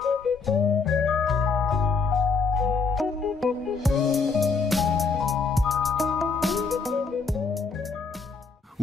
Thank you.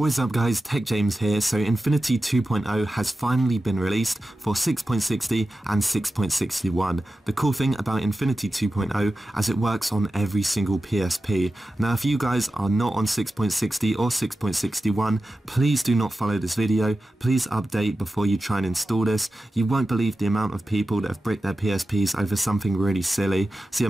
What is up guys, Tech James here. So Infinity 2.0 has finally been released for 6.60 and 6.61. The cool thing about Infinity 2.0 as it works on every single PSP. Now if you guys are not on 6.60 or 6.61, please do not follow this video. Please update before you try and install this. You won't believe the amount of people that have bricked their PSPs over something really silly. So yeah,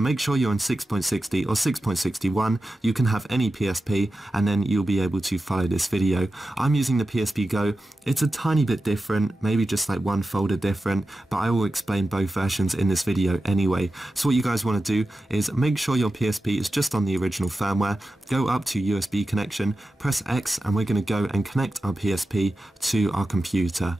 make sure you're on 6.60 or 6.61. You can have any PSP and then you'll be able to follow this video video. I'm using the PSP Go. It's a tiny bit different, maybe just like one folder different, but I will explain both versions in this video anyway. So what you guys want to do is make sure your PSP is just on the original firmware, go up to USB connection, press X and we're going to go and connect our PSP to our computer.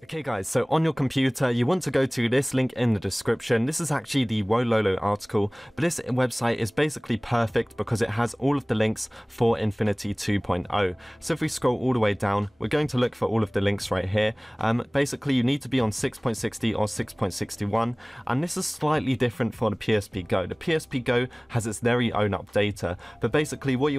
Okay guys, so on your computer you want to go to this link in the description. This is actually the Wololo article, but this website is basically perfect because it has all of the links for Infinity 2.0. So if we scroll all the way down, we're going to look for all of the links right here. Um, basically you need to be on 6.60 or 6.61, and this is slightly different for the PSP Go. The PSP Go has its very own updater, but basically what you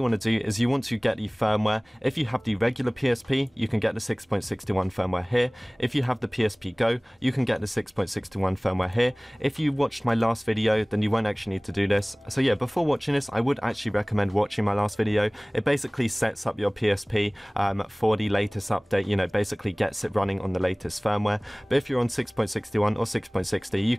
want to do is you want to get the firmware. If you have the regular PSP, you can get the 6.61 firmware here. If you you have the PSP Go, you can get the 6.61 firmware here. If you watched my last video, then you won't actually need to do this. So yeah, before watching this, I would actually recommend watching my last video. It basically sets up your PSP um, for the latest update, you know, basically gets it running on the latest firmware. But if you're on 6.61 or 6.60, you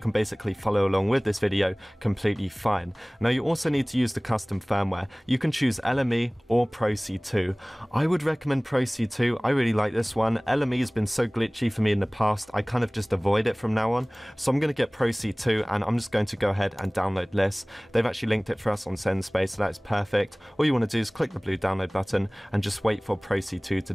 can basically follow along with this video completely fine. Now you also need to use the custom firmware. You can choose LME or Pro C2. I would recommend Pro C2. I really like this one. LME has been so glitchy for me in the past, I kind of just avoid it from now on. So I'm going to get Pro C2 and I'm just going to go ahead and download this. They've actually linked it for us on SendSpace, so that's perfect. All you want to do is click the blue download button and just wait for Pro C2 to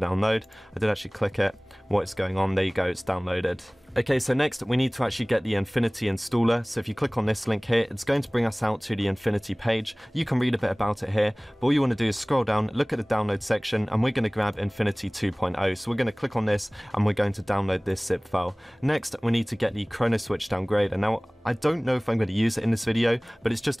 download. I did actually click it. What is going on? There you go, it's downloaded. Okay, so next we need to actually get the Infinity installer. So if you click on this link here, it's going to bring us out to the Infinity page. You can read a bit about it here, but all you want to do is scroll down, look at the download section, and we're going to grab Infinity 2.0. So we're going to click on this, and we're going to download this zip file. Next, we need to get the Chrono Switch downgrade. And now, I don't know if I'm going to use it in this video, but it's just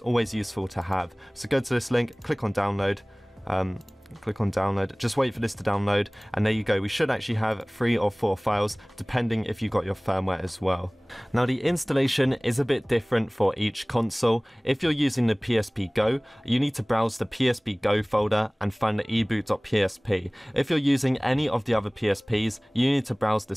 always useful to have. So go to this link, click on download, um, click on download. Just wait for this to download and there you go. We should actually have three or four files depending if you got your firmware as well now the installation is a bit different for each console if you're using the PSP Go you need to browse the PSP Go folder and find the eboot.psp if you're using any of the other PSPs you need to browse the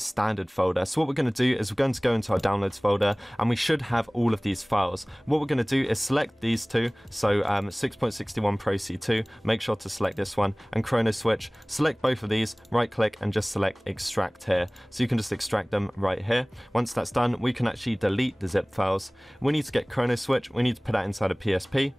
standard folder so what we're going to do is we're going to go into our downloads folder and we should have all of these files what we're going to do is select these two so um, 6.61 Pro C2 make sure to select this one and Chrono Switch. Select both of these, right click and just select extract here. So you can just extract them right here. Once that's done, we can actually delete the zip files. We need to get Chrono Switch, we need to put that inside a PSP.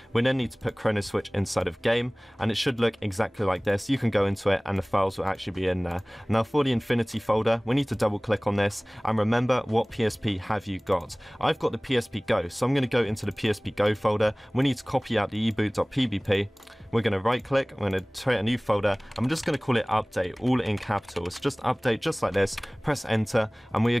We then need to put Chrono Switch inside of game and it should look exactly like this. You can go into it and the files will actually be in there. Now for the Infinity folder, we need to double click on this and remember what PSP have you got. I've got the PSP Go, so I'm going to go into the PSP Go folder. We need to copy out the eboot.pbp. We're going to right click, I'm going to create a new folder. I'm just going to call it update, all in capitals. Just update just like this, press enter, and we are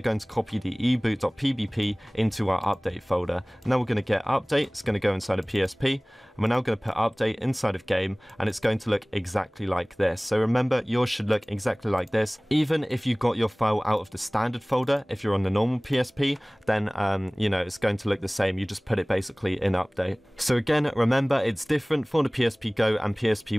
going to copy the eboot.pbp into our update folder. Now we're going to get update, it's going to go inside a PSP, Party and we're now going to put update inside of game and it's going to look exactly like this. So remember yours should look exactly like this. Even if you got your file out of the standard folder, if you're on the normal PSP, then um, you know it's going to look the same. You just put it basically in update. So again, remember it's different for the PSP Go and PSP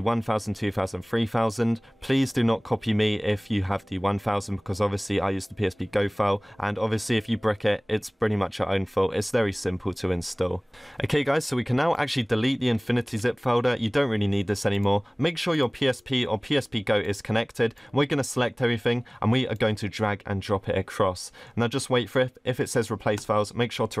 1000, 2000, 3000. Please do not copy me if you have the 1000 because obviously I use the PSP Go file and obviously if you brick it, it's pretty much your own fault. It's very simple to install. Okay guys, so we can now actually delete the Infinity zip folder. You don't really need this anymore. Make sure your PSP or PSP Go is connected. We're going to select everything and we are going to drag and drop it across. Now just wait for it. If it says replace files, make sure to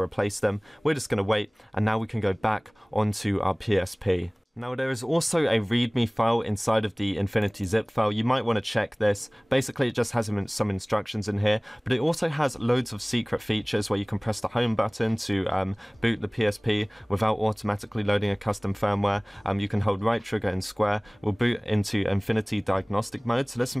replace them. We're just going to wait and now we can go back onto our PSP. Now there is also a readme file inside of the Infinity zip file. You might want to check this. Basically it just has some instructions in here, but it also has loads of secret features where you can press the home button to um, boot the PSP without automatically loading a custom firmware. Um, you can hold right trigger and square. Will boot into Infinity diagnostic mode. So there's some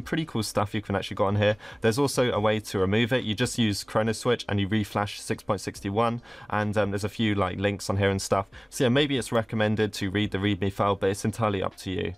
pretty cool stuff you can actually go on here. There's also a way to remove it. You just use Chrono Switch and you reflash 6.61 and um, there's a few like links on here and stuff. So yeah, maybe it's recommended to read the readme me file, but it's entirely up to you.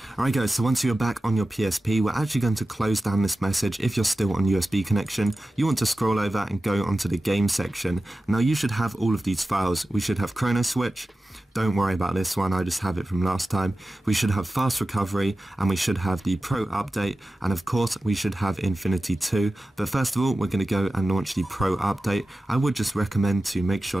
Alright guys, so once you're back on your PSP, we're actually going to close down this message if you're still on USB connection. You want to scroll over and go onto the game section. Now you should have all of these files. We should have Chrono Switch, don't worry about this one, I just have it from last time. We should have fast recovery and we should have the Pro update and of course we should have Infinity 2. But first of all we're going to go and launch the Pro update. I would just recommend to make sure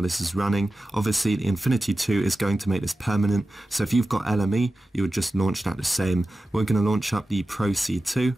this is running. Obviously the Infinity 2 is going to make this permanent so if you've got LME you would just launch that the same. We're going to launch up the Pro C2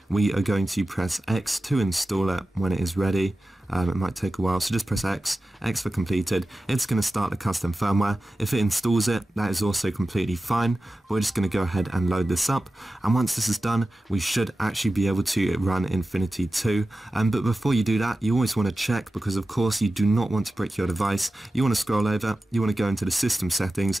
we are going to press X to install it when it is ready. Um, it might take a while, so just press X, X for completed. It's going to start the custom firmware. If it installs it, that is also completely fine. We're just going to go ahead and load this up. And once this is done, we should actually be able to run Infinity 2. Um, but before you do that, you always want to check because of course you do not want to brick your device. You want to scroll over, you want to go into the system settings,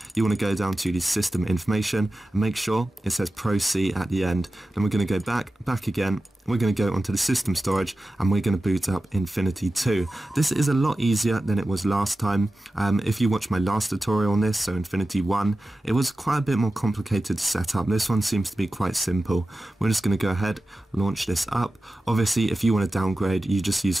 you want to go down to the system information and make sure it says Pro C at the end. Then we're going to go back, back again we're going to go onto the system storage and we're going to boot up Infinity 2. This is a lot easier than it was last time. Um, if you watch my last tutorial on this, so Infinity 1, it was quite a bit more complicated to set up. This one seems to be quite simple. We're just going to go ahead, launch this up. Obviously, if you want to downgrade, you just use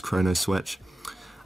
Chrono Switch.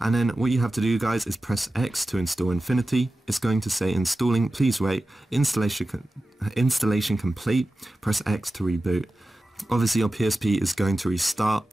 And then what you have to do guys is press X to install Infinity. It's going to say installing, please wait, installation, installation complete, press X to reboot. Obviously your PSP is going to restart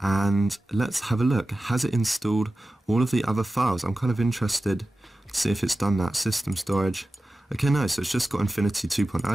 and let's have a look. Has it installed all of the other files? I'm kind of interested to see if it's done that. System storage. Okay, no, so it's just got Infinity 2.0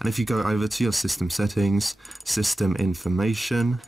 and if you go over to your system settings, system information,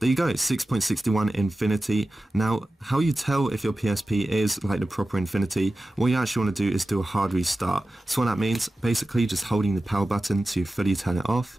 there you go, 6.61 Infinity. Now, how you tell if your PSP is like the proper Infinity, what you actually want to do is do a hard restart. So what that means, basically just holding the power button to fully turn it off,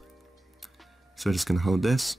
so we're just going to hold this.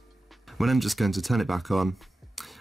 When I'm just going to turn it back on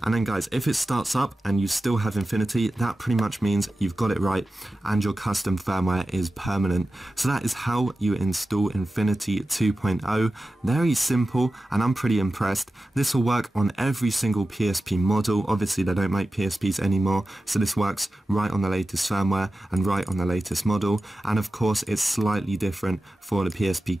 and then guys, if it starts up and you still have Infinity, that pretty much means you've got it right and your custom firmware is permanent. So that is how you install Infinity 2.0. Very simple and I'm pretty impressed. This will work on every single PSP model. Obviously they don't make PSPs anymore, so this works right on the latest firmware and right on the latest model. And of course it's slightly different for the PSP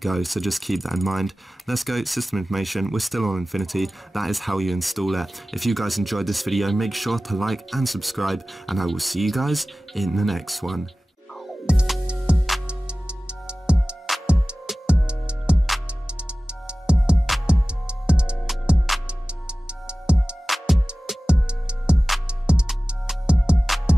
Go, so just keep that in mind. Let's go system information. We're still on Infinity. That is how you install it. If you guys guys enjoyed this video, make sure to like and subscribe, and I will see you guys in the next one.